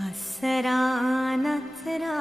हसरा नचरा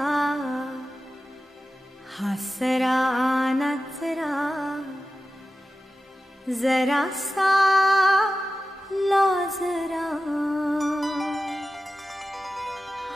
हसरा नचरा जरासा लाजरा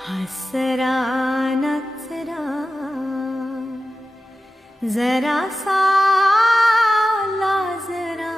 हसरा नचरा जरासा लाजरा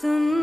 सुन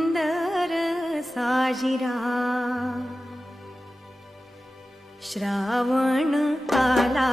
साजिरा। श्रावण आला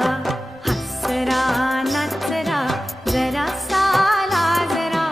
हसरा नचरा जरा साला जरा।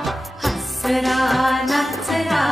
हसरा नचरा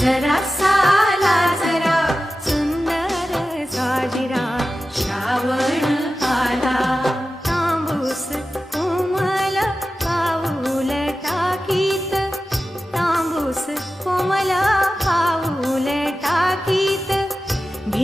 जरा सा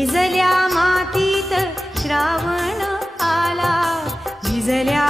भिजल्या मातीत श्रावण आला. भिजल्या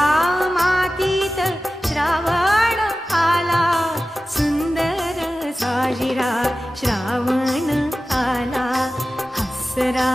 मातीत श्रावण आला. सुंदर साजिरा श्रावण आला. हसरा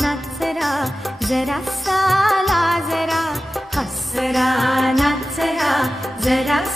नाचरा जरा साला जरा हसरा नाचरा जरा